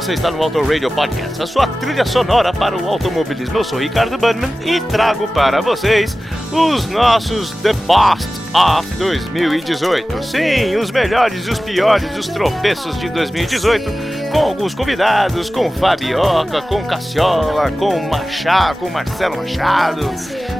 você está no Auto Radio Podcast, a sua trilha sonora para o automobilismo. Eu sou Ricardo Bannerman e trago para vocês os nossos The Best of 2018. Sim, os melhores e os piores dos tropeços de 2018, com alguns convidados, com Fabioca, com Cassiola, com Machado, com Marcelo Machado,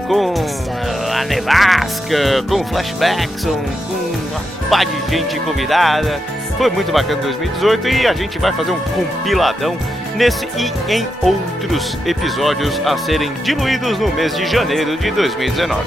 com ah, a Nevasca, com Flashbackson, com uma pá de gente convidada. Foi muito bacana 2018 e a gente vai fazer um compiladão nesse e em outros episódios a serem diluídos no mês de janeiro de 2019.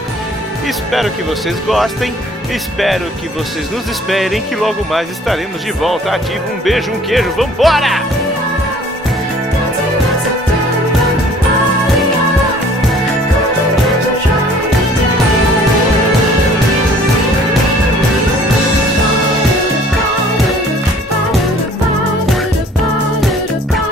Espero que vocês gostem, espero que vocês nos esperem, que logo mais estaremos de volta ativo. Um beijo, um queijo, vambora!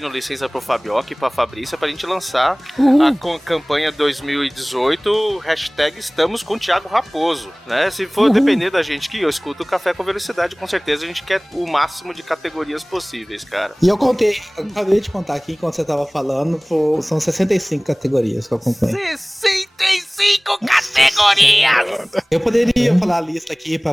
Pedindo licença pro Fabioca e pra Fabrícia pra gente lançar a co- campanha 2018, hashtag estamos com Thiago Raposo, né? Se for depender da gente que eu escuto o Café com Velocidade, com certeza a gente quer o máximo de categorias possíveis, cara. E eu contei, eu acabei de contar aqui enquanto você tava falando, são 65 categorias que eu acompanho. 65 categorias! Eu poderia falar a lista aqui pra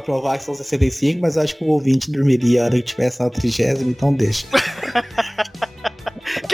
provar que são 65, mas eu acho que o ouvinte dormiria na hora que tivesse na 30, então deixa.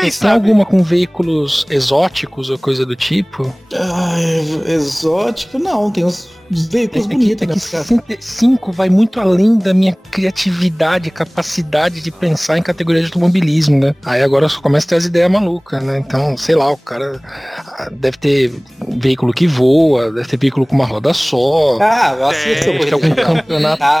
Quem Tem sabe? alguma com veículos exóticos ou coisa do tipo? Ai, exótico? Não, tem uns veículos É que, bonitos, é né? que 65 vai muito além da minha criatividade, capacidade de pensar em categoria de automobilismo, né? Aí agora só começa a ter as ideias malucas, né? Então, sei lá, o cara ah, deve ter veículo que voa, deve ter veículo com uma roda só, Ah, eu assisto Tem, deve ter corrida algum campeonato Tá.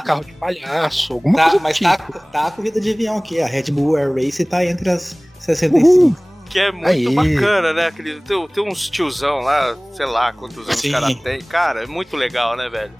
de carro de palhaço, alguma Tá, coisa do mas tipo. tá, tá a corrida de avião aqui, a Red Bull Air Race tá entre as 65. Que é muito Aí. bacana, né? Aquele, tem, tem uns tiozão lá, sei lá quantos anos Sim. o cara tem. Cara, é muito legal, né, velho?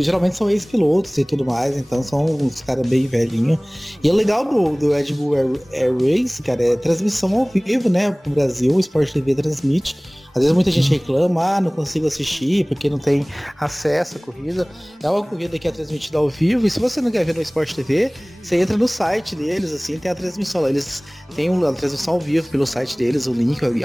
Geralmente são ex-pilotos e tudo mais, então são uns caras bem velhinhos. E o legal do, do Red Bull Air, Air Race, cara, é transmissão ao vivo, né? Pro Brasil, o Sport TV transmite Às vezes muita gente reclama, ah, não consigo assistir porque não tem acesso à corrida. É uma corrida que é transmitida ao vivo e se você não quer ver no Sport TV, você entra no site deles, assim, tem a transmissão. Eles têm uma transmissão ao vivo pelo site deles, o link é de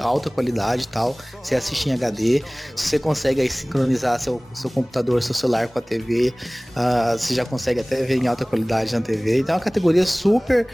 alta qualidade e tal. Você assiste em HD, você consegue aí sincronizar seu, seu computador, seu celular com a TV, ah, você já consegue até ver em alta qualidade na TV. Então é uma categoria super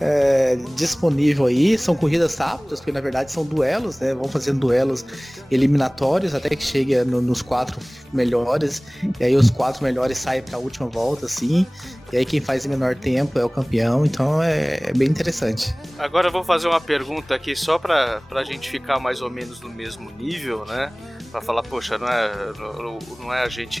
é, disponível aí. São corridas rápidas, porque na verdade são duelos, né? Vão fazendo duelos eliminatórios até que chegue no- nos quatro melhores. E aí os quatro melhores saem para a última volta, assim. E aí quem faz em menor tempo é o campeão. Então é, é bem interessante. Agora eu vou fazer uma pergunta aqui só pra, pra gente ficar mais ou menos no mesmo nível, né? Pra falar, poxa, não é, não, não é a gente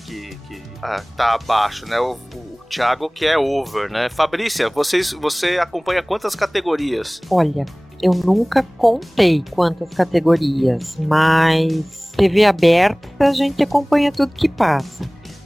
que, que ah, tá abaixo, né? O, o, o Thiago que é over, né? Fabrícia, vocês, você acompanha quantas categorias? Olha, eu nunca contei quantas categorias, mas TV aberta a gente acompanha tudo que passa.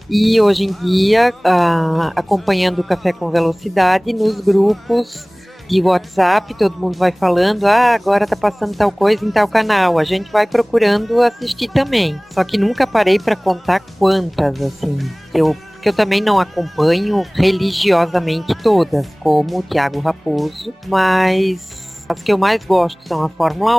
E hoje em dia, ah, acompanhando o Café com Velocidade nos grupos de WhatsApp, todo mundo vai falando, ah, agora tá passando tal coisa em tal canal. A gente vai procurando assistir também. Só que nunca parei para contar quantas, assim. Eu porque eu também não acompanho religiosamente todas, como o Thiago Raposo, mas as que eu mais gosto são a Fórmula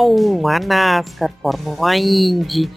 1, a NASCAR, Fórmula Indy,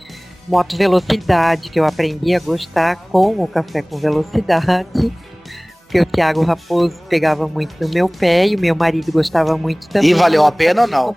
Moto Velocidade, que eu aprendi a gostar com o Café com Velocidade. Porque o Thiago Raposo pegava muito no meu pé e o meu marido gostava muito também. E valeu a pena ou não?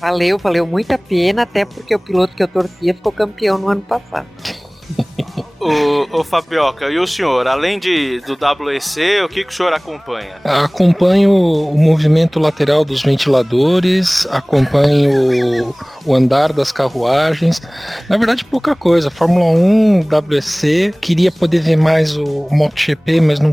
Valeu, valeu muito a pena, até porque o piloto que eu torcia ficou campeão no ano passado. Ô, ô Fabioca, e o senhor, além de, do WEC, o que, que o senhor acompanha? Acompanho o movimento lateral dos ventiladores, acompanho o andar das carruagens. Na verdade, pouca coisa. Fórmula 1, WEC, queria poder ver mais o MotoGP, mas não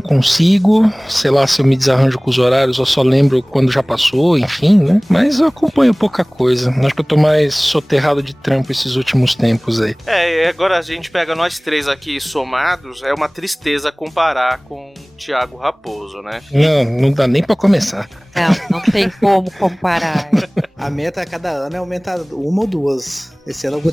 consigo. Sei lá se eu me desarranjo com os horários, eu só lembro quando já passou, enfim, né? Mas eu acompanho pouca coisa. Acho que eu tô mais soterrado de trampo esses últimos tempos aí. É, agora a gente pega nós três aqui somados, é uma tristeza comparar com o Thiago Raposo, né? Não, não dá nem pra começar. Não, não tem como comparar. A meta a cada ano é aumentar uma ou duas. Esse ano eu vou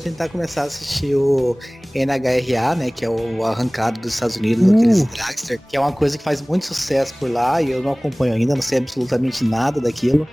tentar começar a assistir o NHRA, né? Que é o arrancado dos Estados Unidos, Uh. aqueles dragster, que é uma coisa que faz muito sucesso por lá e eu não acompanho ainda, não sei absolutamente nada daquilo.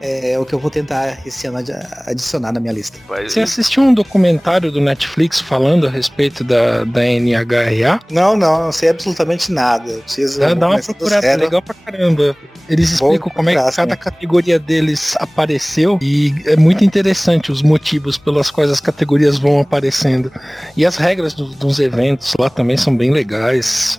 É o que eu vou tentar esse ano adi- adicionar na minha lista. Você assistiu um documentário do Netflix falando a respeito da, da NHRA? Não, não, não sei absolutamente nada. Preciso Dá, dá uma procurada zero. legal pra caramba. Eles Vou explicam como é que cada categoria deles apareceu e é muito interessante os motivos pelas quais as categorias vão aparecendo. E as regras do- dos eventos lá também são bem legais.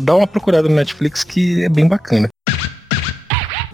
Dá uma procurada no Netflix que é bem bacana.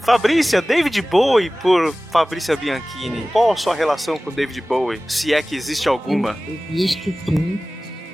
Fabrícia, David Bowie por Fabrícia Bianchini. Qual a sua relação com David Bowie? Se é que existe alguma? Existe sim.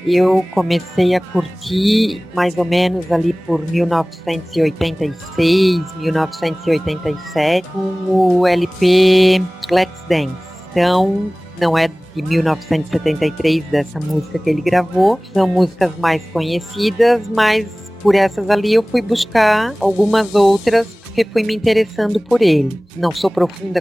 Eu comecei a curtir mais ou menos ali por 1986, 1987, com o LP Let's Dance. Então, não é de 1973 dessa música que ele gravou, são músicas mais conhecidas, mas por essas ali eu fui buscar algumas outras porque fui me interessando por ele. Não sou profunda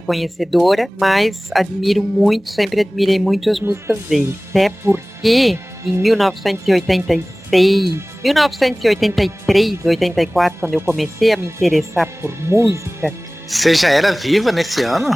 conhecedora, mas admiro muito, sempre admirei muito as músicas dele. Até porque em 1986, 1983, 84, quando eu comecei a me interessar por música, Você já era viva nesse ano?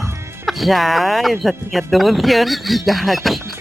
já eu já tinha 12 anos de idade.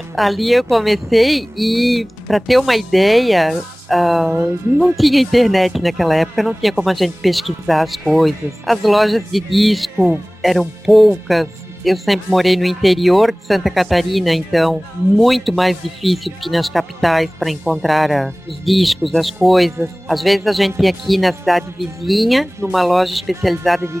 Ali eu comecei e para ter uma ideia, ah, não tinha internet naquela época, não tinha como a gente pesquisar as coisas. As lojas de disco eram poucas. Eu sempre morei no interior de Santa Catarina, então muito mais difícil do que nas capitais para encontrar ah, os discos, as coisas. Às vezes a gente ia aqui na cidade vizinha, numa loja especializada de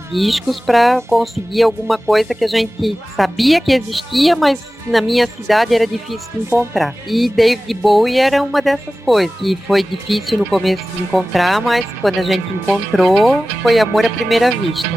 discos, para conseguir alguma coisa que a gente sabia que existia, mas na minha cidade era difícil de encontrar. E David Bowie era uma dessas coisas, que foi difícil no começo de encontrar, mas quando a gente encontrou, foi amor à primeira vista.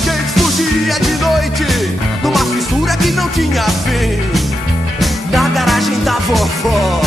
Gente fugia de noite numa fissura que não tinha fim. Na garagem da vovó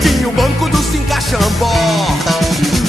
tinha o banco do Cinca Xambó.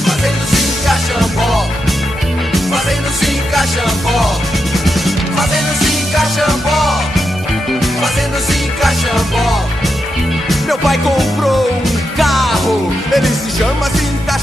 Fazendo Cinca Xambó. Fazendo Cinca Xambó. Fazendo Cinca Xambó. Fazendo Cinca Xambó. Meu pai comprou um carro, ele se chama Cinca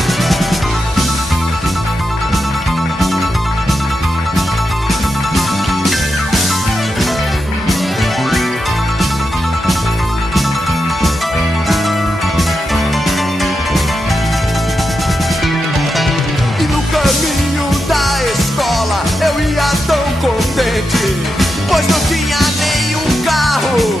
pois não tinha nenhum carro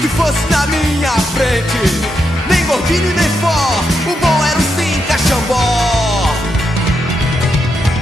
que fosse na minha frente, nem gordinho nem for, o bom era o Cinca Xambó.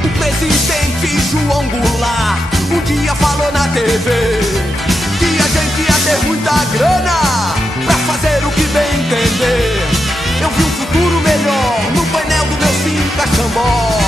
O presidente João Goulart um dia falou na TV que a gente ia ter muita grana pra fazer o que bem entender. Eu vi um futuro melhor no painel do meu Cinca Xambó.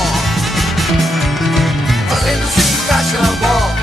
Fazendo Cinca Xambó,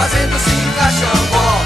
fazendo Cinca Xambó,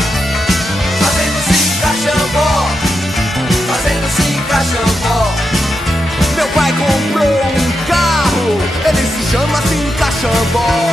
fazendo Cinca Xambó, fazendo Cinca Xambó. Meu pai comprou um carro, ele se chama Cinca Xambó.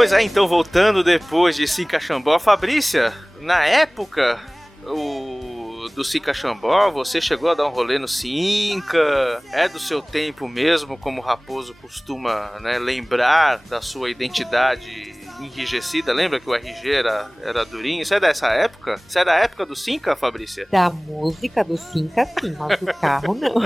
Pois é, então voltando depois de Cinca Xambó, Fabrícia, na época o do Cinca Xambó, você chegou a dar um rolê no Cinca, é do seu tempo mesmo, como o Raposo costuma né, lembrar da sua identidade enrijecida, lembra que o RG era, era durinho? Isso é dessa época? Isso é da época do Cinca, Fabrícia? Da música do Cinca, sim, mas do carro não.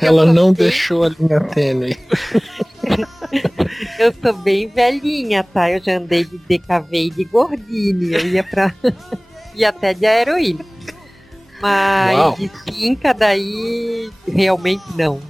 Ela não bem- deixou a linha tênue. Eu sou bem velhinha, tá? Eu já andei de DKV e de Gordini. Eu ia pra. ia até de Aeroína. Mas Uau. de Cinca daí realmente não.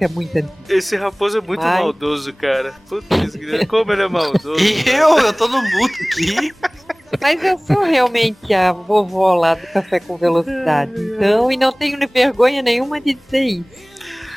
É muito antigo. Esse raposo é muito Ai. maldoso, cara. Putz, como ele é maldoso. E eu, eu tô no mudo aqui. Mas eu sou realmente a vovó lá do Café com Velocidade. Então, e não tenho vergonha nenhuma de dizer isso.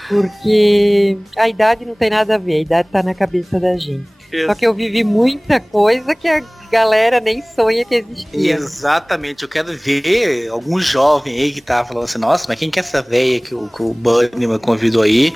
Porque a idade não tem nada a ver, a idade tá na cabeça da gente. Só que eu vivi muita coisa que a galera nem sonha que existia. Exatamente, eu quero ver algum jovem aí que tá falando assim, nossa, mas quem que é essa velha que o, que o Bunnyman convidou aí?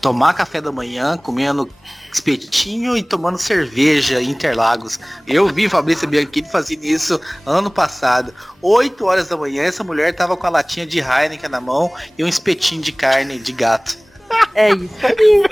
Tomar café da manhã, comendo espetinho e tomando cerveja em Interlagos. Eu vi Fabrício Bianchini fazendo isso ano passado. 8 horas da manhã, essa mulher tava com a latinha de Heineken na mão e um espetinho de carne de gato. É isso aí.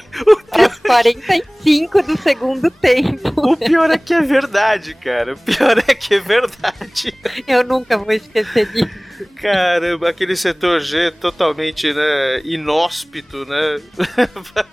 Às 45 do segundo tempo. O pior é que é verdade, cara. O pior é que é verdade. Eu nunca vou esquecer disso. Caramba, aquele setor G totalmente, né, inóspito, né?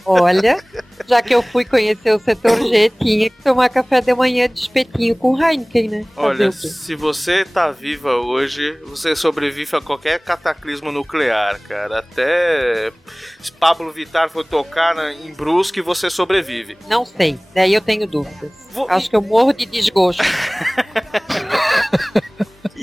Olha, já que eu fui conhecer o setor G, tinha que tomar café de manhã de espetinho com Heineken, né? Fazer Olha, se você tá viva hoje, você sobrevive a qualquer cataclismo nuclear, cara. Até se Pablo Vittar for tocar em Brusque, você sobrevive. Não sei, daí eu tenho dúvidas. Vou- Acho que eu morro de desgosto.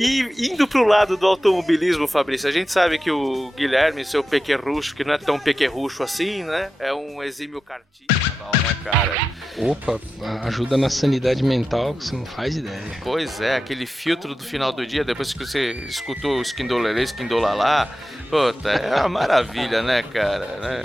E indo pro lado do automobilismo, Fabrício, a gente sabe que o Guilherme, seu pequerrucho, que não é tão pequerrucho assim, né? É um exímio cartista, né, cara? Opa, ajuda na sanidade mental que você não faz ideia. Pois é, aquele filtro do final do dia, depois que você escutou o Skindolele, Skindolalá, puta, é uma maravilha, né, cara? né?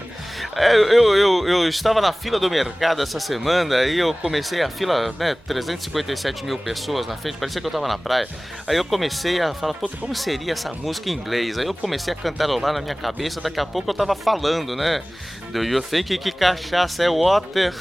É, eu, eu, eu estava na fila do mercado essa semana e eu comecei a fila, né, 357 mil pessoas na frente, parecia que eu tava na praia. Aí eu comecei a falar, puta, como seria essa música em inglês? Aí eu comecei a cantarolar na minha cabeça, daqui a pouco eu tava falando, né? Do you think que cachaça é water?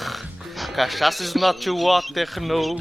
Cachaça is not water, no.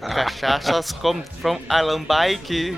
Cachaças come from Alambique.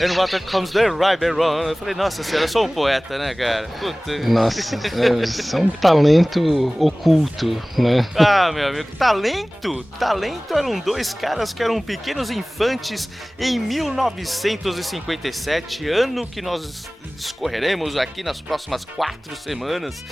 And water comes the Riberon. Eu falei, nossa senhora, eu sou um poeta, né, cara? Puta. Nossa, é, é um talento oculto, né? Ah, meu amigo, talento? Talento eram dois caras que eram pequenos infantes em 1957, ano que nós discorreremos aqui nas próximas quatro semanas.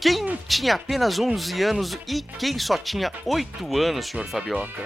Quem tinha apenas 11 anos e quem só tinha 8 anos, senhor Fabioca?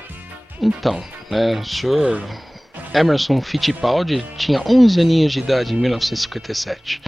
Então, né, o senhor Emerson Fittipaldi tinha 11 aninhos de idade em 1957.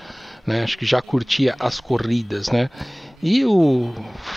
Né, acho que já curtia as corridas, né? E o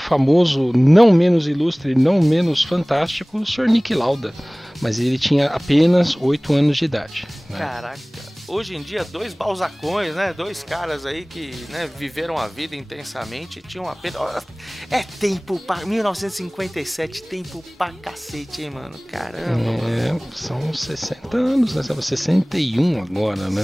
famoso, não menos ilustre, não menos fantástico, o Sr. Nick Lauda. Mas ele tinha apenas 8 anos de idade. Né? Caraca, hoje em dia, dois balzacões, né? Dois caras aí que né, viveram a vida intensamente e tinham apenas. É tempo pra. 1957, tempo pra cacete, hein, mano? Caramba, mano. É, são 60 anos, né? Estava 61 agora, né?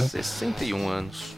61 anos.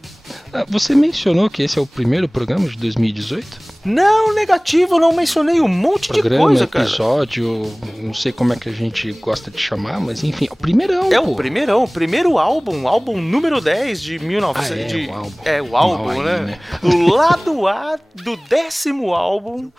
Ah, Você mencionou que esse é o primeiro programa de 2018? Não, negativo, não mencionei um monte Programa, de coisa, cara. episódio, não sei como é que a gente gosta de chamar, mas enfim, é o primeirão. É pô. o primeirão, o primeiro álbum, álbum número 10 de Ah, 1900. é, de- o álbum. é, o álbum, Mal aí, né? né? Do lado A do décimo álbum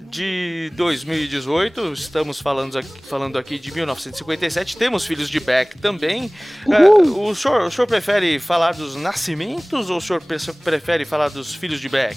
de 2018. Estamos falando aqui, falando aqui de 1957. Temos Filhos de Beck também. É, o, senhor, o senhor prefere falar dos nascimentos ou o senhor pre- prefere falar dos Filhos de Beck?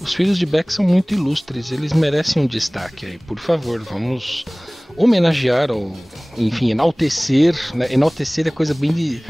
Os filhos de Beck são muito ilustres, eles merecem um destaque aí. Por favor, vamos homenagear ou, enfim, enaltecer. Né? Enaltecer é coisa bem de,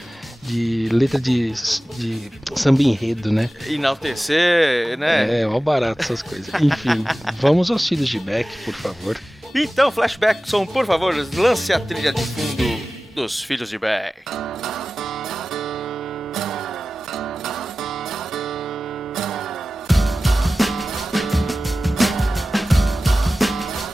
de letra de, de samba enredo, né? Enaltecer, né? É, mal barato essas coisas. Enfim, vamos aos filhos de Beck, por favor. Então, Flashbackson, por favor, lance a trilha de fundo dos Filhos de Beck.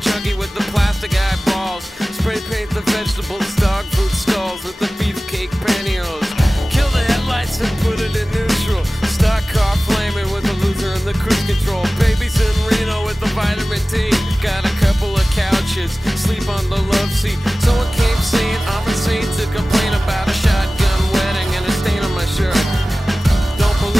Chunky with the plastic eyeballs. Spray paint the vegetables, dog food stalls with the beefcake pantyhose. Kill the headlights and put it in neutral. Stock car flaming with the loser and the cruise control. Babies in Reno with the vitamin D. Got a couple of couches, sleep on the love seat.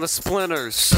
The splinters?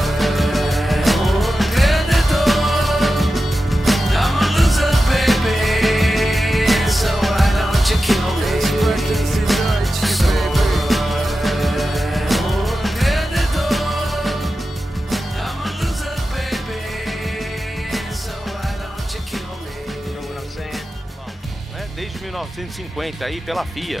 1950 aí pela FIA.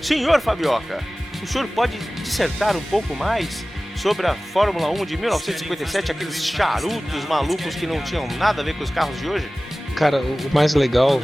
Senhor Fabioca, o senhor pode dissertar um pouco mais sobre a Fórmula 1 de 1957, aqueles charutos malucos que não tinham nada a ver com os carros de hoje? Cara, o o mais legal.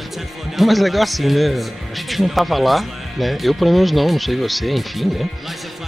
O mais legal assim, né? A gente não tava lá, né? Eu pelo menos não, não sei você, enfim, né?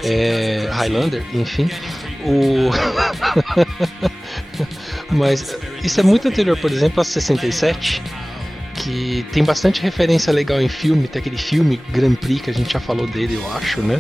É, Highlander, enfim. O. Mas isso é muito anterior, por exemplo, a 67, que tem bastante referência legal em filme, tem aquele filme Grand Prix que a gente já falou dele, eu acho, né?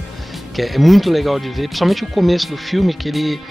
Que é, é muito legal de ver, principalmente o começo do filme, que ele,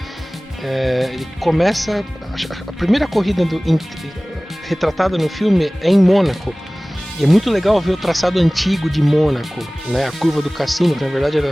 é, ele começa. A, primeira corrida do, em- retratada no filme é em Mônaco. E é muito legal ver o traçado antigo de Mônaco, né? A curva do cassino, que na verdade era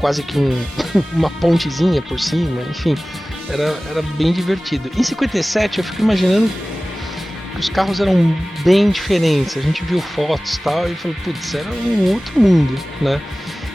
quase que um- uma pontezinha por cima, enfim, era, era bem divertido. Em 57 eu fico imaginando os carros eram bem diferentes. A gente viu fotos e tal e falou, putz, era um outro mundo, né?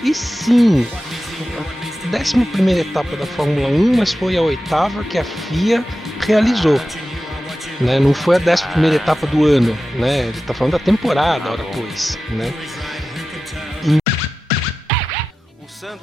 E sim, a décima primeira etapa da Fórmula 1, mas foi a oitava que a FIA realizou. Né? Não foi a décima primeira etapa do ano, né? Ele tá falando da temporada, hora pois, né?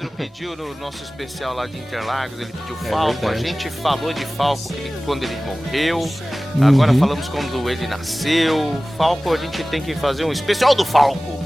O Sandro pediu no nosso especial lá de Interlagos, ele pediu Falco, a verdade. gente falou de Falco ele- quando ele morreu, agora Uhum. falamos quando ele nasceu. Falco, a gente tem que fazer um especial do Falco,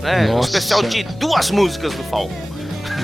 né? Um especial de duas músicas do Falco.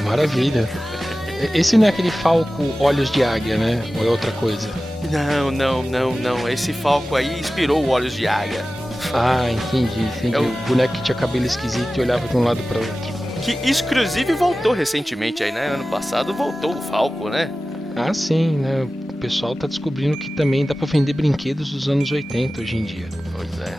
Maravilha. Esse não é aquele falco olhos de águia, né? Ou é outra coisa? Não, não, não, não. Esse Falco aí inspirou o Olhos de Águia. Ah, entendi, entendi. É o- O boneco que tinha cabelo esquisito e olhava de um lado para outro. Que inclusive voltou recentemente aí, né? Ano passado voltou o Falco, né? Ah, sim, né? O pessoal tá descobrindo que também dá pra vender brinquedos dos anos 80 hoje em dia. Pois é.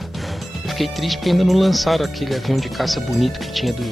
Eu fiquei triste porque ainda não lançaram aquele avião de caça bonito que tinha do,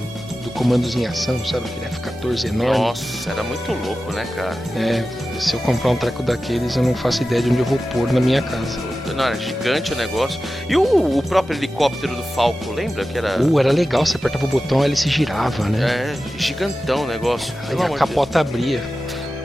do Comandos em Ação, sabe? Aquele F-14 enorme. Nossa, era muito louco, né, cara? É, se eu comprar um treco daqueles, eu não faço ideia de onde eu vou pôr na minha casa. Não, era gigante o negócio. E o, o próprio helicóptero do Falco, lembra que era. Uh, era legal, você apertava o botão, ele se girava, né? É, gigantão o negócio. Aí a capota abria.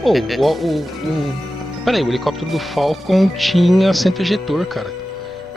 Ô, o, o, o- Peraí, o helicóptero do Falcon tinha centro ejetor, cara.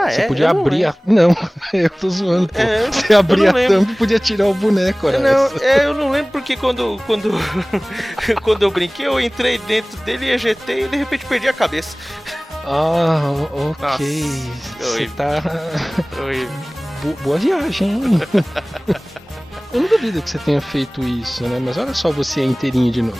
Ah, Você é? podia Eu não abrir a. Não, eu tô zoando, pô. É, eu não- Você abria não a tampa e podia tirar o boneco, olha. Não, é, eu não lembro porque quando, quando, quando eu brinquei, eu entrei dentro dele, ejetei e de repente perdi a cabeça. Ah, ok. Nossa, Você tá. Bo- Boa viagem, hein? Eu não duvido que você tenha feito isso, né? Mas olha só você inteirinho de novo.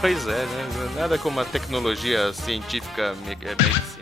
Pois é, né? Nada como a tecnologia científica me- é.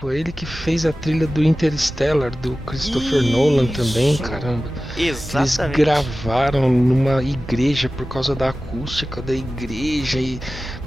Foi ele que fez a trilha do Interstellar, do Christopher Nolan também, caramba. Eles Exatamente. gravaram numa igreja por causa da acústica da igreja e.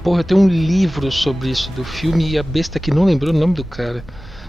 Porra, tem um livro sobre isso do filme e a besta que não lembrou o nome do cara.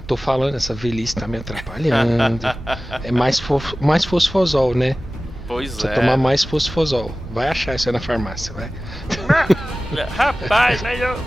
Tô falando, essa velhice tá me atrapalhando. é mais, fos- mais fosfosol, né? Pois Precisa é. tomar mais fosfosol. Vai achar isso aí na farmácia, vai. Rapaz, mas eu.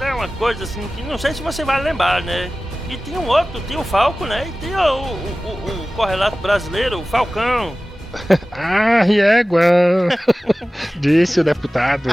É uma coisa assim que não sei se você vai lembrar, né? E tinha um outro, tinha o Falco, né? E tinha o, o, o- o correlato brasileiro, o Falcão. Ah, égua! Disse o deputado.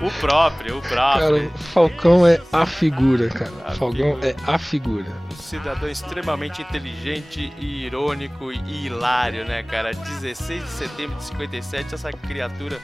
O próprio, o Cara, próprio. o Falcão é a figura, cara. A O Falcão figura. é a figura. Um cidadão extremamente inteligente e irônico e hilário, né, cara? 16 de setembro de 57, essa criatura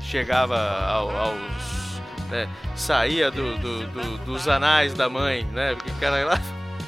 chegava ao- aos. Né, saía do, do- do- dos anais da mãe, né? Porque o cara lá,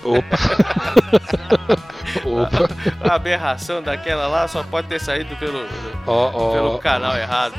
Opa! Opa! a aberração daquela lá só pode ter saído pelo, Ó, ó. pelo canal errado.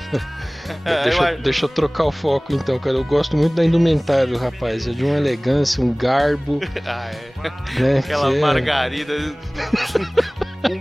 Deixa, Eu deixa eu trocar o foco então, cara. Eu gosto muito da indumentária do rapaz. É de uma elegância, um garbo, Ah, é. né? Aquela que é- margarida,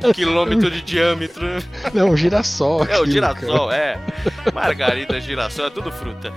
um quilômetro de diâmetro. Não, um girassol. É o aquilo, girassol, é. Margarida, girassol, é tudo fruta.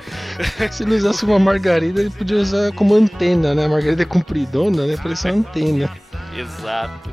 cara. Se ele usasse uma margarida, ele podia usar como antena, né? A margarida é compridona, né? Parece uma antena. Exato.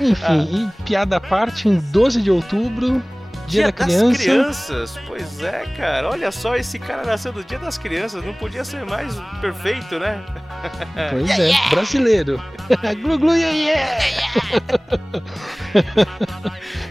Enfim, e piada à parte, em 12 de outubro, Dia, da das Criança. crianças, pois é, cara. Olha só, esse cara nasceu no dia das crianças, não podia ser mais perfeito, né? Pois é, brasileiro. glu glu yeah, yeah.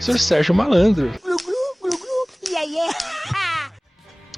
Senhor Sérgio Malandro.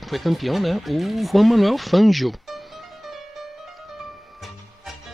Foi campeão, né? O Juan Manuel Fangio.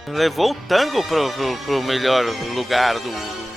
Levou o tango pro, pro, pro melhor lugar do,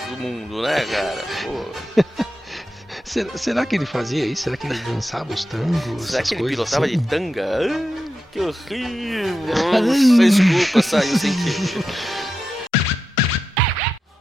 do mundo, né, cara? Pô, Será, será que ele fazia isso? Será que ele dançava os tangos? será que ele pilotava assim? de tanga? Ai, que horrível! Desculpa, saiu sem querer.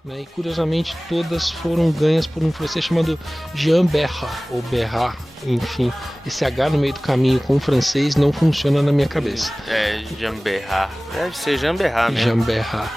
Né, E curiosamente todas foram ganhas por um francês chamado Jean Berra, ou Berra, enfim. Esse H no meio do caminho com o francês não funciona na minha cabeça. É, Jamberra. Deve ser Jamberra mesmo. Jean Berra.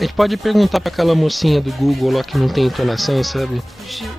A gente pode perguntar pra aquela mocinha do Google lá que não tem entonação, sabe?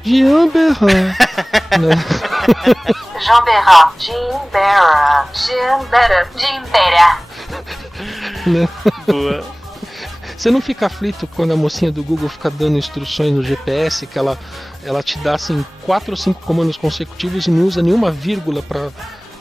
Jean Berra. né? Jean Berra. Jean Berra. Jean Berra. Jean Berra. né? Boa. Você não fica aflito quando a mocinha do Google fica dando instruções no GPS que ela, ela te dá assim quatro ou cinco comandos consecutivos e não usa nenhuma vírgula pra,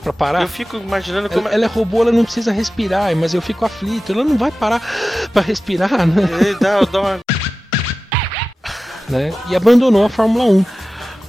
pra parar? Eu fico imaginando como Ela, ela é robô, ela não precisa respirar, mas eu fico aflito. Ela não vai parar pra respirar, né? Ele dá, dá uma. né? E abandonou a Fórmula 1.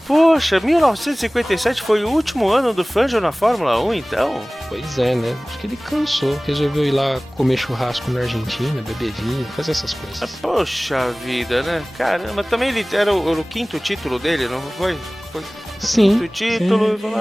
Poxa, 1957 foi o último ano do Fangio na Fórmula 1, então? Pois é, né? Acho que ele cansou, resolveu ir lá comer churrasco na Argentina, beber vinho, fazer essas Ah, coisas. Poxa vida, né? Caramba, também ele era o, o quinto título dele, não foi? Foi Sim. o título sim. e falou,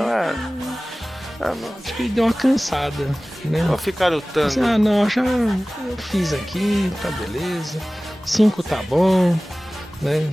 ah, Acho que ele deu uma cansada, né? vou ficar lutando. ah, não, já eu fiz aqui, tá beleza. Cinco tá bom, né?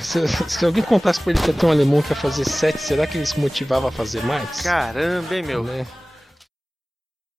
Se, se alguém contasse pra ele que ter um alemão que ia fazer sete, será que ele se motivava a fazer mais? Caramba, hein, meu? Né?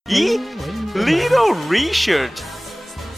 E Little Richard,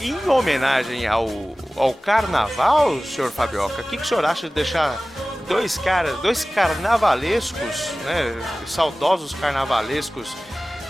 em homenagem ao, ao carnaval, senhor Fabioca, o que, que o senhor acha de deixar dois caras, dois carnavalescos, né, saudosos carnavalescos,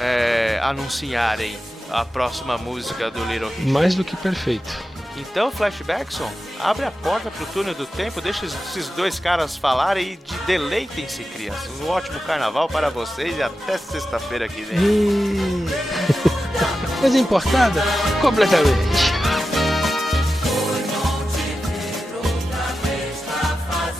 é, anunciarem a próxima música do Little Richard? Mais do que perfeito. Então, Flashbackson, abre a porta pro túnel do tempo, deixa esses dois caras falarem e de- deleitem-se, crianças. Um ótimo carnaval para vocês e até sexta-feira que vem. Coisa importada? Completamente.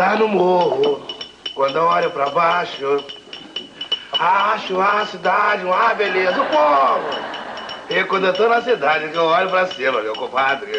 Lá no morro, quando eu olho pra baixo, acho a cidade uma beleza, o povo. E quando eu tô na cidade, que eu olho pra cima, meu compadre,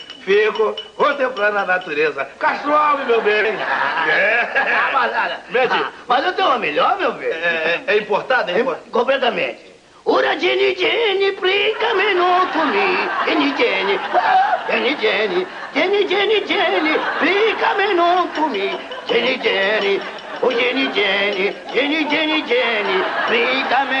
fico contemplando a natureza. Castro Alves, meu bem. É. Mas, olha, ah, mas eu tenho uma melhor, meu bem. É, é importado, é importado. Completamente. Ora Jenny Jenny, prica me no to me. Jenny Jenny, ah, Jenny Jenny, Jenny, Jenny, Jenny, explica-me to me. Jenny, Jenny, oh Jenny, Jenny, Jenny, Jenny, Jenny, explica-me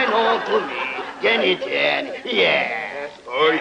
não to me. Jenny, Jenny, yes. Oh, yeah.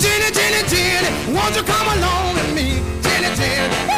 Jenny, Jenny, Jenny, won't you come along with me? Jenny, Jenny, Jenny,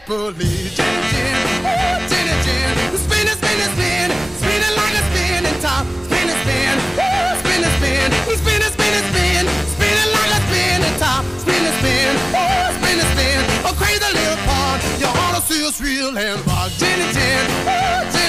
happily. Gin, gin, ooh, gin and. Spin it, spin it, spin. Spin it like a spinning top. Spin it, spin. oh, spin it, spin. Spin it, spin it, spin. Spin it like a spinning top. Spin it, spin. oh, spin it, spin. Oh, crazy little part. Your heart will see us real and rock. Gin and oh. Ooh,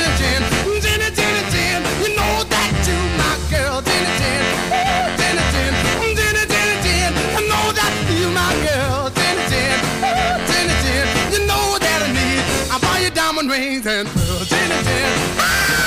rings and pearls. Jenny, Jenny.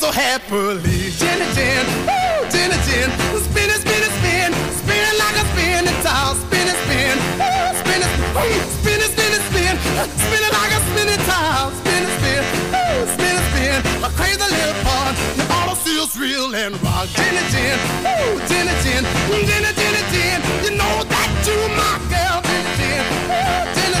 When we can live so happily. Jenny, Jenny, oh, Jenny, Jenny, spin it, spin it, spin, spin it like a spinning top, spin it, spin, oh, spin it, oh, spin it, spin it, spin, spin it like a spinning top, spin it, spin, oh, spin it, spin, a crazy little part. You ought to see us real and rock. Jenny, Jenny, oh, Jenny, Jenny, Jenny, Jenny, Jenny, you know that you my girl. Jenny, Jenny, oh, Jenny,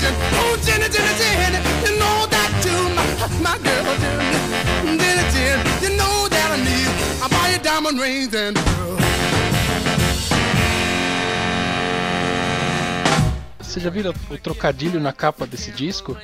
Jenny, oh, Jenny, Jenny, Jenny, you know that you my, my girl. Jenny, Jenny, diamond rings and pearls. Já viram o trocadilho na capa desse disco?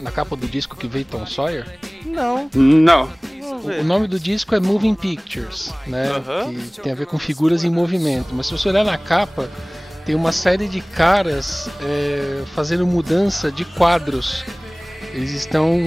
Na capa do disco que veio Tom Sawyer? Não. Não. O, o nome do disco é Moving Pictures, né? Aham. Que tem a ver com figuras em movimento. Mas se você olhar na capa, tem uma série de caras é, fazendo mudança de quadros. Eles estão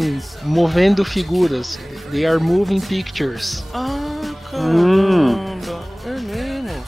movendo figuras. They are moving pictures. Ah, Hum. É mesmo.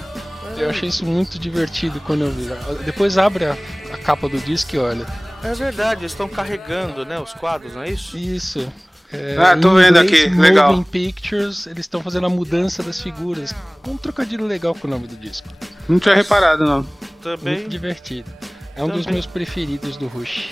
Eu achei isso muito divertido quando eu vi. Depois abre a, a capa do disco e olha. É verdade, eles estão carregando, né, os quadros, não é isso? Isso. É, Ah, tô vendo aqui, legal. Moving Pictures, eles estão fazendo a mudança das figuras. Um trocadilho legal com o nome do disco. Não tinha reparado, não. Também. Muito divertido. É um dos Também. meus preferidos do Rush.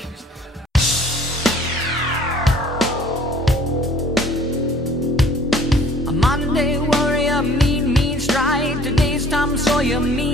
Tom Sawyer, mean, mean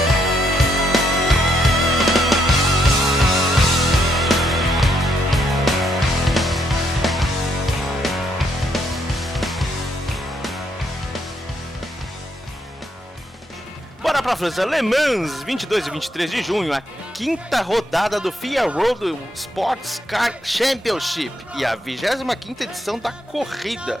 Le Mans, 22 e 23 de junho, a quinta rodada do FIA World Sports Car Championship e a 25 edição da corrida.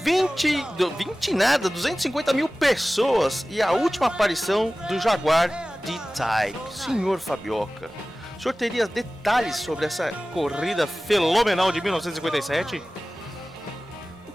20, do- 20 nada, 250 mil pessoas e a última aparição do Jaguar D-Type. Senhor Fabioca, o senhor teria detalhes sobre essa corrida fenomenal de 1957?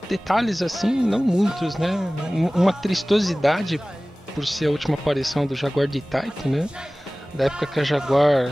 Detalhes assim, não muitos, né? Um- Uma tristosidade por ser a última aparição do Jaguar D-Type, né? Da época que a Jaguar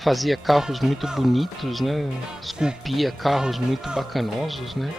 fazia carros muito bonitos, né? Esculpia carros muito bacanosos, né?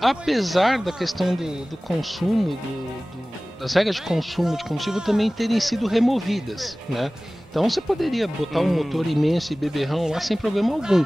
Apesar da questão do, do consumo, do- do- das regras de consumo de combustível também terem sido removidas, né? Então você poderia botar um motor imenso e beberrão lá sem problema algum.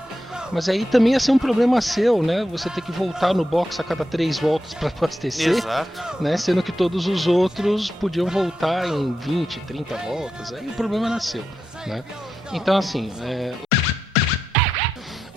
Mas aí também ia ser um problema seu, né? Você ter que voltar no box a cada três voltas para abastecer Exato. né? Sendo que todos os outros podiam voltar em 20, 30 voltas. Aí o problema nasceu, né? Então assim, é,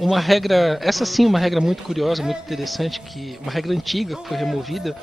uma regra, essa sim, uma regra muito curiosa, muito interessante, que uma regra antiga que foi removida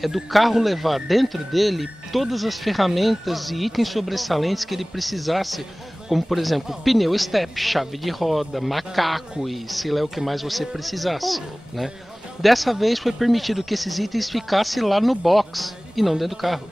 é do carro levar dentro dele todas as ferramentas e itens sobressalentes que ele precisasse, como por exemplo pneu step, chave de roda, macaco e sei lá o que mais você precisasse, né? Dessa vez foi permitido que esses itens ficassem lá no box e não dentro do carro.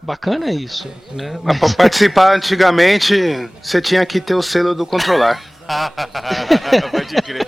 Bacana isso, né? Mas pra participar antigamente, você tinha que ter o selo do controlar. Pode crer.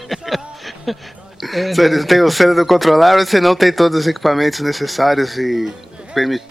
É, Você tem o selo do controlar, você não tem todos os equipamentos necessários e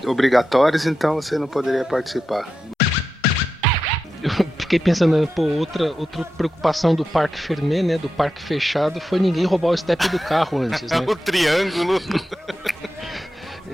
obrigatórios, então você não poderia participar. Eu fiquei pensando, pô, outra, outra preocupação do parque Fermé, né? Do parque fechado, foi ninguém roubar o step do carro antes, né? o triângulo.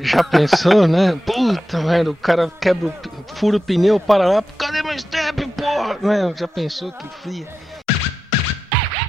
Já pensou, né? Puta merda, o cara quebra o fura o pneu, para lá, cadê meu step, porra? Né? Já pensou que fria?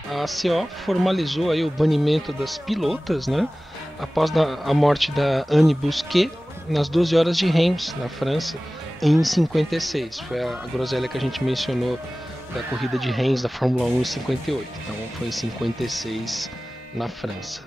A ACO formalizou aí o banimento das pilotas, né? Após a morte da Anne Bousquet nas 12 horas de Reims, na França, em 56. Foi a, a groselha que a gente mencionou da corrida de Reims da Fórmula 1 em 58. Então foi em 56 na França.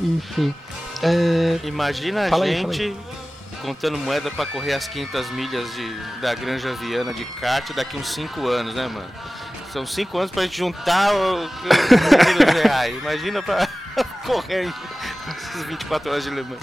Enfim. é, Imagina a Fala aí, fala gente contando moeda pra correr as 500 milhas de, da Granja Viana de kart daqui uns 5 anos, né, mano? São 5 anos pra gente juntar o, o, o reais. Imagina pra correr essas 24 horas de Le Mans.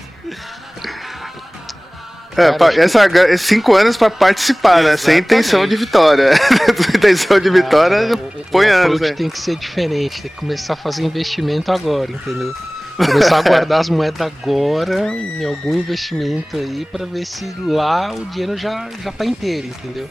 É, essa, esses cinco anos pra participar, né? Sem intenção de vitória. Sem intenção de vitória, põe o anos, né? tem que ser diferente, tem que começar a fazer investimento agora, entendeu? Começar a guardar as moedas agora em algum investimento aí pra ver se lá o dinheiro já, já tá inteiro, entendeu?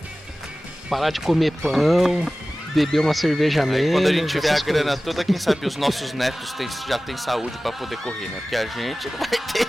Parar de comer pão, beber uma cerveja Aí menos. quando a gente tiver a grana coisas. toda, quem sabe os nossos netos têm- já têm saúde pra poder correr, né? Porque a gente não vai ter.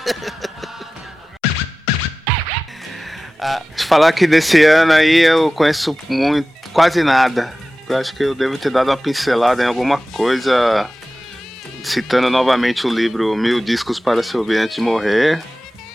Te falar que desse ano aí eu conheço muito, quase nada. Eu acho que eu devo ter dado uma pincelada em alguma coisa, citando novamente o livro Mil Discos para Se Ouvir Antes de Morrer.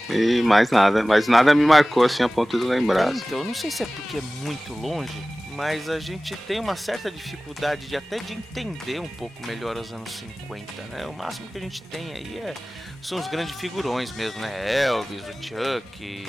E mais nada. Mas nada me marcou assim a ponto de lembrar. Então, eu não sei se é porque é muito longe, mas a gente tem uma certa dificuldade de até de entender um pouco melhor os anos 50, né? O máximo que a gente tem aí é, são os grandes figurões mesmo, né? Elvis, o Chuck,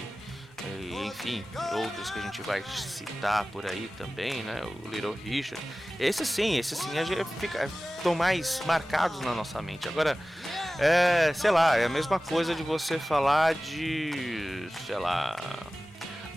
e, enfim, outros que a gente vai citar por aí também, né? O Little Richard. Esses sim, esses sim estão mais marcados na nossa mente. Agora, é, sei lá, é a mesma coisa de você falar de, sei lá,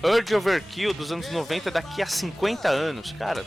Urge Overkill dos anos 90 daqui a 50 anos, cara.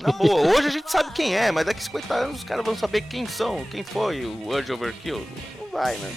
Na boa, hoje a gente sabe quem é, mas daqui a 50 anos os caras vão saber quem são, quem foi o Urge Overkill. Não vai, né?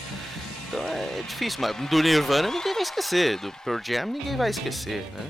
Então é difícil, mas do Nirvana ninguém vai esquecer, do Pearl Jam ninguém vai esquecer, né?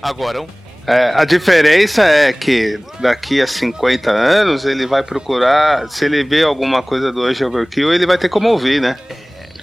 Agora, um É, a diferença é que daqui a 50 anos ele vai procurar. Se ele vê alguma coisa do Hoje Overkill, ele vai ter como ouvir, né?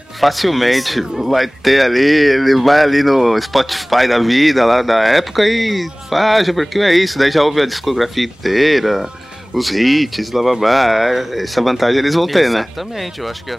Facilmente. Vai ter ali, ele vai ali no Spotify da vida, lá da época, e ah, Overkill é isso. Daí já ouve a discografia inteira, os hits, blá blá blá. Essa vantagem eles vão ter, né? Exatamente, eu acho que a,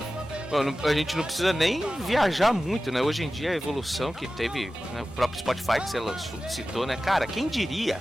a gente não precisa nem viajar muito, né? Hoje em dia a evolução que teve, né, o próprio Spotify que você lançou, citou, né? Cara, quem diria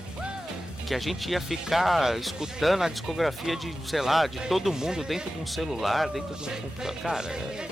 que a gente ia ficar escutando a discografia de, sei lá, de todo mundo dentro de um celular, dentro de um computador. Cara, é-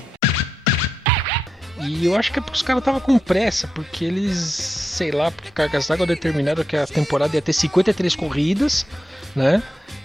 E eu acho que é porque os caras estavam com pressa, porque eles, sei lá, porque Cargas d'Água determinaram que a temporada ia ter 53 corridas, né?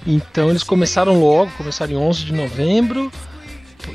Então eles começaram logo, começaram em 11 de novembro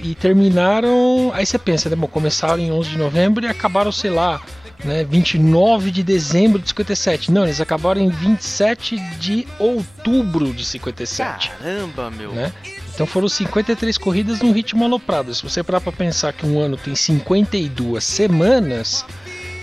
e terminaram. Aí você pensa, né? Bom, começaram em 11 de novembro e acabaram, sei lá, né? 29 de dezembro de 57. Não, eles acabaram em 27 de outubro de 57. caramba, meu. né? Então foram 53 corridas num ritmo aloprado. Se você parar pra pensar que um ano tem 52 semanas,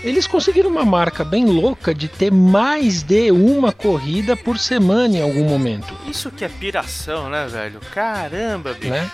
eles conseguiram uma marca bem louca de ter mais de uma corrida por semana em algum momento, Isso que é piração, né, velho? Caramba, bicho. né?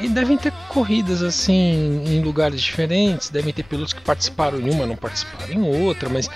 E devem ter corridas assim em lugares diferentes, devem ter pilotos que participaram em uma, não participaram em outra, mas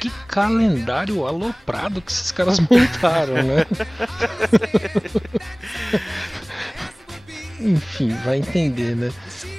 que calendário aloprado que esses caras montaram, né? Enfim, vai entender, né?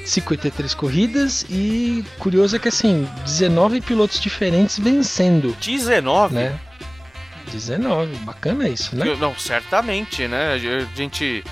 53 corridas e curioso é que assim, 19 pilotos diferentes vencendo, 19? né? 19, bacana isso, né? Eu- Não, certamente, né? A gente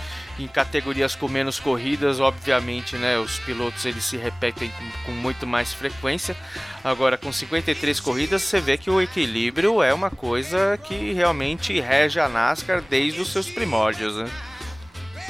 em categorias com menos corridas, obviamente, né, os pilotos eles se repetem com, muito mais frequência. Agora com 53 corridas, você vê que o equilíbrio é uma coisa que realmente rege a NASCAR desde os seus primórdios, né?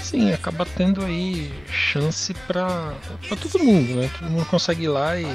Sim, acaba tendo aí chance pra todo mundo, né? Todo mundo consegue ir lá e,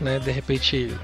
né, de repente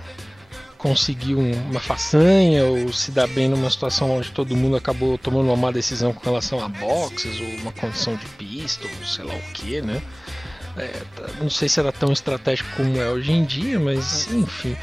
conseguir um- uma façanha ou se dar bem numa situação onde todo mundo acabou tomando uma má decisão com relação a boxes ou uma condição de pista ou sei lá o que, né? É, tá- não sei se era tão estratégico como é hoje em dia, mas enfim,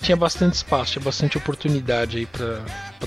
tinha bastante espaço, tinha bastante oportunidade aí pra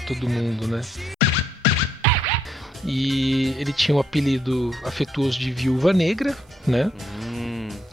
todo mundo, né? E ele tinha o apelido afetuoso de Viúva Negra, né?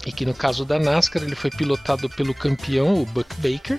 E que no caso da NASCAR ele foi pilotado pelo campeão, o Buck Baker,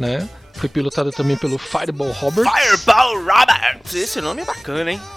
né? Foi pilotado também pelo Fireball Roberts. Fireball Roberts! Esse nome é bacana, hein?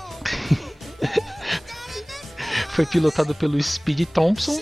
Foi pilotado pelo Speed Thompson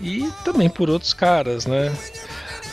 e também por outros caras, né?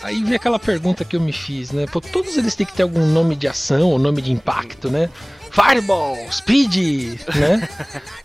Aí vem aquela pergunta que eu me fiz, né? Pô, todos eles têm que ter algum nome de ação ou nome de impacto, né? Fireball, Speed, né?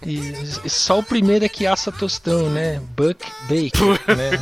E, e só o primeiro é que assa tostão, né? Buck Baker, né?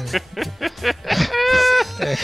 É,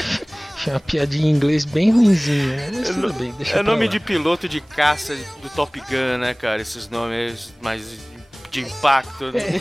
é uma piadinha em inglês bem ruimzinha, né? Mas tudo bem, deixa É nome lá. de piloto de caça do Top Gun, né, cara? Esses nomes mais de impacto. né?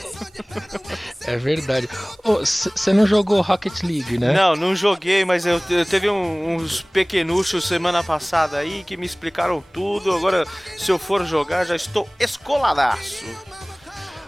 É verdade. Você não jogou Rocket League, né? Não, não joguei, mas eu, eu teve um- uns pequenuchos semana passada aí que me explicaram tudo. Agora, se eu for jogar, já estou escoladaço.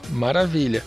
Maravilha.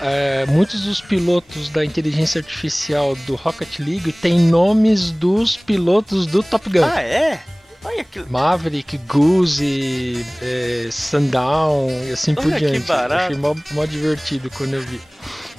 É, muitos dos pilotos da inteligência artificial do Rocket League têm nomes dos pilotos do Top Gun. Ah, é? Olha que. Maverick, Goose, é, Sundown e assim por Olha que diante. barato. Achei mó, mó divertido quando eu vi.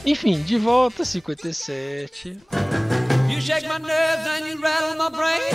Enfim, de volta, 57. You shake my nerves and you rattle my brain.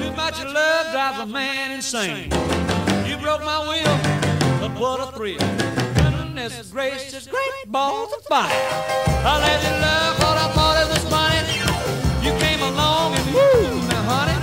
Too much love drives a man insane. You broke my will, but what a thrill. Goodness gracious, great balls of fire. I let you love what I thought it was funny. You came along and woo, now honey,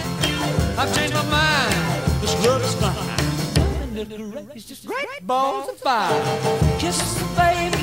I've changed my mind. This love is fine. Goodness gracious, great balls of fire. Kisses, baby.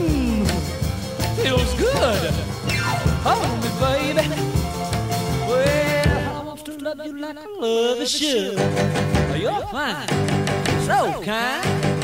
Mmm, feels good. Hold me, baby. Well, I want to love you like I love a should. You're fine, so kind.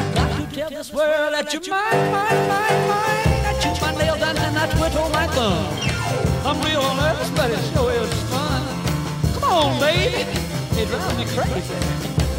Tell this world that you're mine, mine, mine, mine. I chew my nails and I twiddle my thumb. I'm real nervous, but it sure is fun. Come on, baby. It drives me crazy.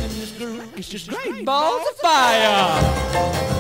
And this groove is just great balls of fire.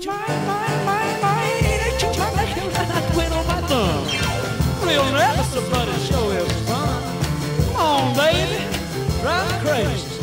To show his fun. Come on, baby, drive crazy.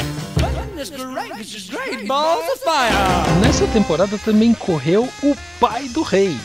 Nessa temporada também correu o pai do rei.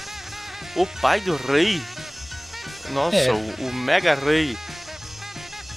O pai do rei? Nossa, É. o, o mega rei,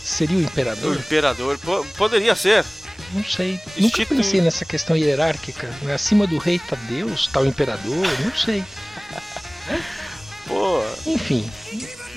Seria o o imperador? imperador. Po- poderia ser. Não sei. Nunca pensei nessa questão hierárquica. né? Acima do rei tá Deus, tá o imperador, não sei. Pô, Enfim,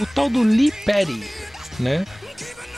o tal do Lee Perry, né?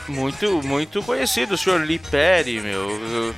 muito, muito conhecido, o senhor Lee Perry, meu.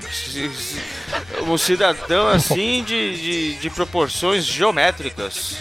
Um cidadão assim de, de, de proporções geométricas.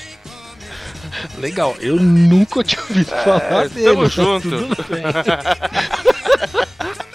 Legal, eu nunca tinha ouvido falar É, dele. tamo junto.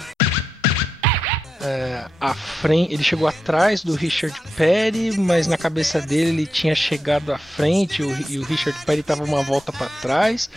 É, à frente, ele chegou atrás do Richard Perry, mas na cabeça dele ele tinha chegado à frente o- e o Richard Perry estava uma volta para trás.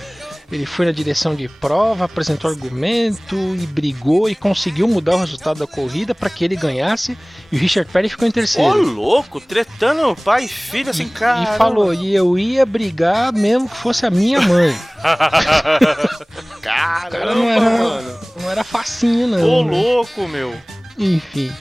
Ele foi na direção de prova, apresentou argumento e brigou e conseguiu mudar o resultado da corrida para que ele ganhasse e o Richard Perry ficou em Ô, terceiro. louco, tretando pai e filho assim, cara. E falou, e eu ia brigar mesmo que fosse a minha mãe. Caramba, Cara, não era, mano. não era facinho, não. Ô, né? louco, meu. Enfim.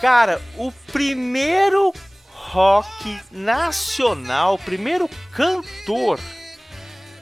Cara, o primeiro rock nacional, o primeiro cantor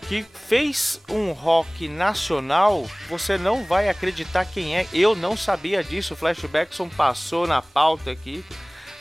que fez um rock nacional, você não vai acreditar quem é. Eu não sabia disso, o Flashbackson passou na pauta aqui.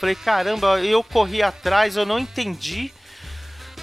Falei, caramba, eu corri atrás, eu não entendi.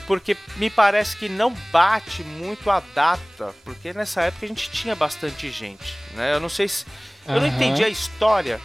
Porque me parece que não bate muito a data, porque nessa época a gente tinha bastante gente, né? Eu não sei se eu não entendi a história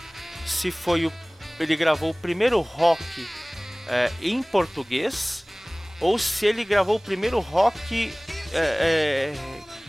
se foi o ele gravou o primeiro rock é, em português ou se ele gravou o primeiro rock é, é,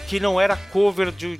que não era cover de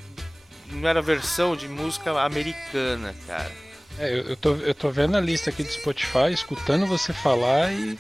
não era versão de música americana, cara. É, eu, eu, tô, eu tô vendo a lista aqui do Spotify, escutando você falar e,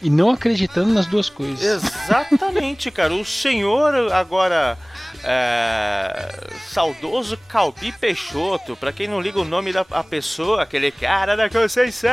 e não acreditando nas duas coisas. Exatamente, cara. O senhor agora é, saudoso Calbi Peixoto, pra quem não liga o nome da pessoa, aquele cara da Conceição,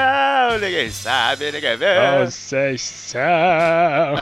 ninguém sabe, ninguém vê. Conceição.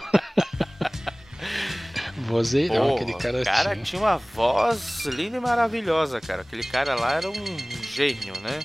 Vozeirão, Pô, aquele cara, o cara tinha. tinha uma voz linda e maravilhosa, cara. Aquele cara lá era um gênio, né?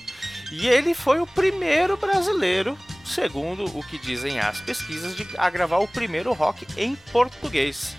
E ele foi o primeiro brasileiro, segundo o que dizem as pesquisas, de, a gravar o primeiro rock em português.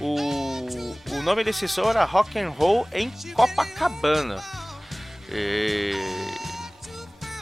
O, o nome desse som era Rock and Roll em Copacabana. E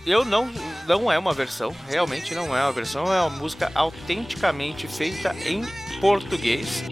eu não não é uma versão, realmente não é uma versão, é uma música autenticamente feita em português.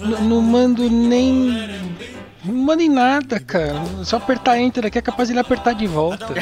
Não, não mando nem. Não mando em nada, cara. Só apertar enter aqui é capaz de ele apertar de volta.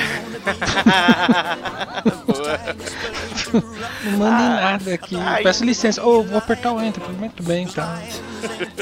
Não manda em nada aqui. Peço licença. Ô, vou apertar o enter. Muito bem, tá.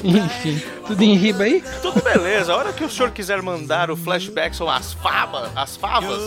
Enfim, tudo em riba aí? Tudo beleza. A hora que o senhor quiser mandar o flashback são as favas, as favas,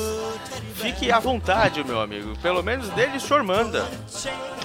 fique à vontade, meu amigo. Pelo menos dele o senhor manda.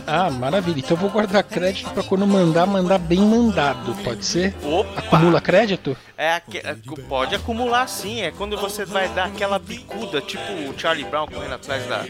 Ah, maravilha. Então eu vou guardar crédito pra quando mandar, mandar bem mandado, pode ser? Opa! Acumula crédito? É, aque- é, pode acumular sim, é quando você vai dar aquela bicuda, tipo o Charlie Brown correndo atrás da,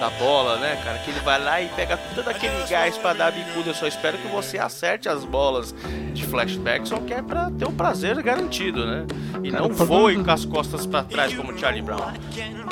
da bola, né, cara? Que ele vai lá e pega todo aquele gás pra dar a bicuda. Eu só espero que você acerte as bolas de flashback, só que é pra ter o prazer garantido, né? E Cara, não voe do- com as costas pra trás como o Charlie Brown.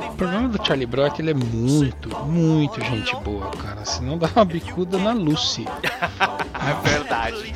O problema do Charlie Brown é que ele é muito, muito gente boa, cara. Se não dá uma bicuda na Lucy, É verdade.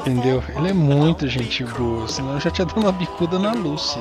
entendeu? Ele é muito gente boa, senão eu já tinha dado uma bicuda na Lucy.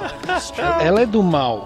Ela é do mal.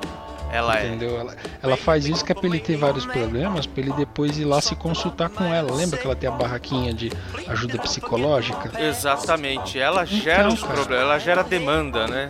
Ela é. Entendeu? Ela, ela faz isso que é pra ele ter vários problemas, pra ele depois ir lá se consultar com ela. Lembra que ela tem a barraquinha de ajuda psicológica? Exatamente, ela gera os cara. problemas, ela gera demanda, né?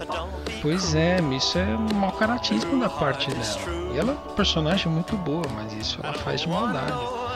Pois é, isso é um mau caratismo da parte dela. E ela é uma personagem muito boa, mas isso ela faz de maldade.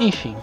Enfim,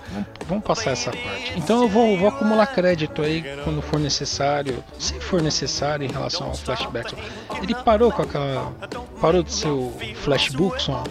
vamos, passar essa parte. Então eu vou, vou acumular crédito aí quando for necessário, se for necessário em relação ao flashback. Ele parou com aquela. Parou de ser o flashbookson?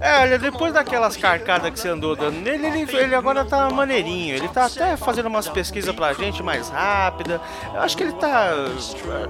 É, olha, depois daquelas carcadas que você andou dando nele, ele, ele agora tá maneirinho. Ele tá até fazendo umas pesquisas pra gente mais rápida. Eu acho que ele tá.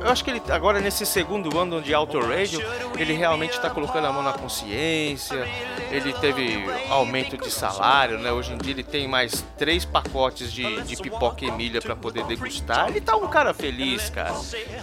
Eu acho que ele agora nesse segundo ano de Auto Radio, ele realmente tá colocando a mão na consciência. Ele teve aumento de salário, né? Hoje em dia ele tem mais três pacotes de, de pipoca e milha pra poder degustar. Ele tá um cara feliz, cara.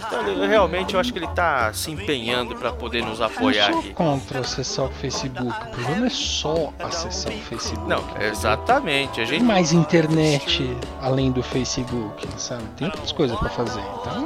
Então, ele- realmente eu acho que ele tá se empenhando pra poder nos apoiar aqui. contra acessar o Facebook. O problema é só acessar o Facebook. Não, exatamente. A Tem gente mais internet além do Facebook, sabe? Tem outras coisas pra fazer. Então,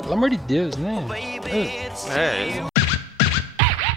pelo amor de Deus, né? É,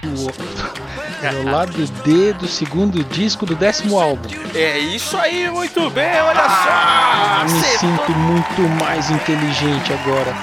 O, é o lado D do segundo disco do décimo álbum. é isso aí, muito bem, olha Ah, só! me Cê- sinto muito mais inteligente agora.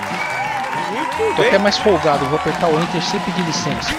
Muito Tô bem. até mais folgado, vou apertar o Enter sem pedir licença.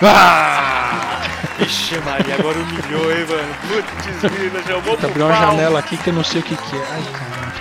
Ixi, Maria, agora humilhou, hein, mano? Putz, grila, já vou pro abriu uma pau. janela aqui que eu não sei o que, que é. Ai, caramba.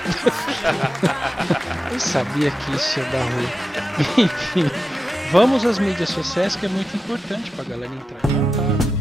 eu sabia que isso ia dar ruim. Enfim, vamos às mídias sociais que é muito importante pra galera entrar em contato.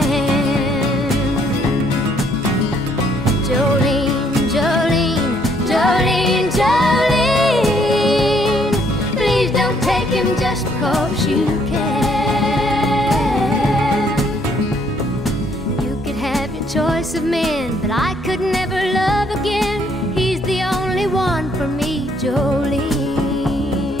Jolene.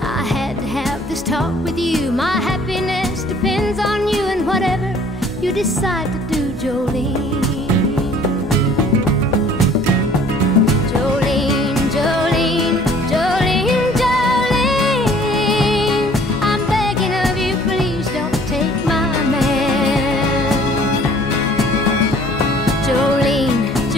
I had to have this talk with you. My happiness depends on you and whatever you decide to do, Jolene.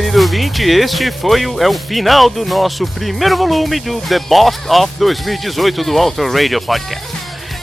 Querido ouvinte, este foi o, é o final do nosso primeiro volume do The Best of 2018 do Auto Radio Podcast.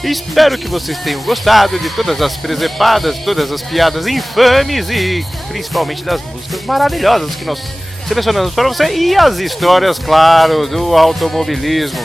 Espero que vocês tenham gostado de todas as presepadas, todas as piadas infames e principalmente das músicas maravilhosas que nós selecionamos para você e as histórias, claro, do automobilismo.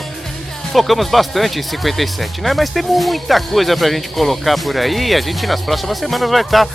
Focamos bastante em 57, né? Mas tem muita coisa pra gente colocar por aí. A gente nas próximas semanas vai estar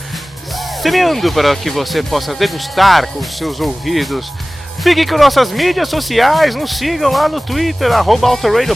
semeando para que você possa degustar com seus ouvidos. Fique com nossas mídias sociais, nos sigam lá no Twitter, arroba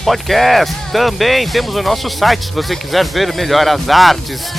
Podcast. Também temos o nosso site, se você quiser ver melhor as artes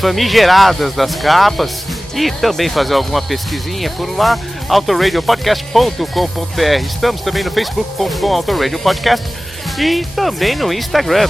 famigeradas das capas e também fazer alguma pesquisinha por lá, autoradiopodcast.com.br. Estamos também no facebook.com autoradiopodcast e também no Instagram.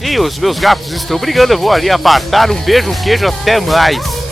E os meus gatos estão brigando, eu vou ali apartar. Um beijo, um queijo, até mais.